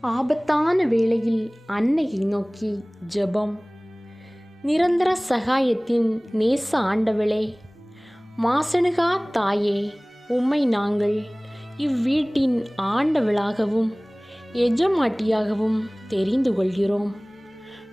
ஆபத்தான வேளையில் அன்னையை நோக்கி ஜெபம். நிரந்தர சகாயத்தின் நேச ஆண்டவளே மாசனுகா தாயே உம்மை நாங்கள் இவ்வீட்டின் ஆண்டவளாகவும் எஜமாட்டியாகவும் தெரிந்து கொள்கிறோம்.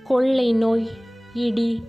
கொள்ளை நோய் இடி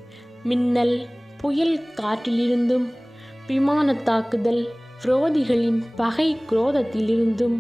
மின்னல் புயல் காற்றிலிருந்தும் விமான தாக்குதல் விரோதிகளின் பகை குரோதத்திலிருந்தும்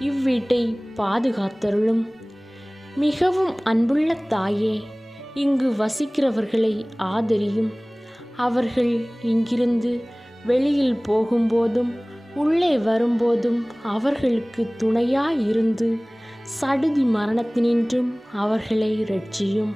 இவ்வீட்டை பாதுகாத்தருளும். மிகவும் அன்புள்ள தாயே இங்கு வசிக்கிறவர்களை ஆதரியும். அவர்கள் இங்கிருந்து வெளியில் போகும்போதும் உள்ளே வரும்போதும் அவர்களுக்கு துணையாயிருந்து சடுதி மரணத்தினின்றும் அவர்களை ரட்சியும்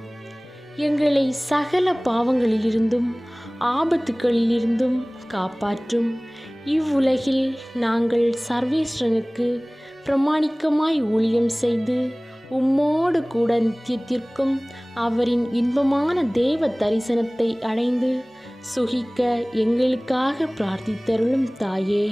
எங்களை சகல பாவங்களிலிருந்தும் ஆபத்துக்களிலிருந்தும் காப்பாற்றும். இவ்வுலகில் நாங்கள் சர்வேஸ்வரனுக்கு பிரமாணிக்கமாய் ஊழியம் செய்து உம்மோடு கூட நித்தியத்திற்கும் அவரின் இன்பமான தேவ தரிசனத்தை அடைந்து சுகிக்க எங்களுக்காக பிரார்த்தித்தருளும் தாயே.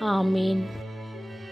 ஆமேன்.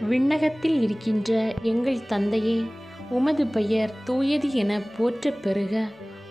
விண்ணகத்தில் இருக்கின்ற எங்கள் தந்தையே உமது பெயர் தூயது என போற்றப் பெறுக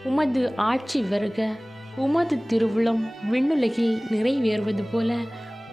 உமது ஆட்சி வருக உமது திருவுளம் விண்ணுலகில் நிறைவேறுவது போல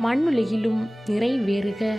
மண்ணுலகிலும் நிறைவேறுக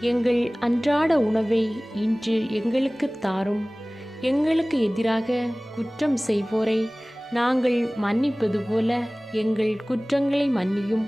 எங்கள் அன்றாட உணவை இன்று எங்களுக்கு தாரும். எங்களுக்கு எதிராக குற்றம் செய்வோரை நாங்கள் மன்னிப்பது போல எங்கள் குற்றங்களை மன்னியும்.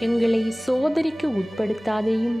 எங்களை சோதனைக்கு உட்படுத்தாதையும்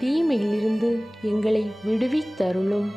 தீமையிலிருந்து எங்களை விடுவித்தருளும்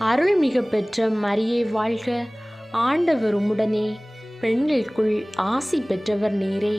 அருள்மிக பெற்ற மரியே வாழ்க. ஆண்டவர் உம்முடனே பெண்களுக்குள் ஆசி பெற்றவர் நீரே.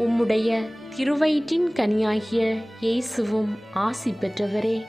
உம்முடைய திருவயிற்றின் கனியாகிய இயேசுவும் ஆசி பெற்றவரே.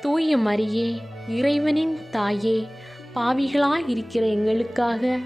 தூய மரியே இறைவனின் தாயே பாவிகளாக இருக்கிற எங்களுக்காக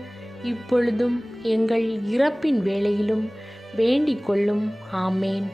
இப்பொழுதும் எங்கள் இறப்பின் வேளையிலும் வேண்டிக் கொள்ளும். ஆமேன்.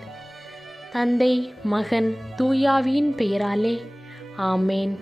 தந்தை மகன் தூயாவியின் பெயராலே. ஆமேன்.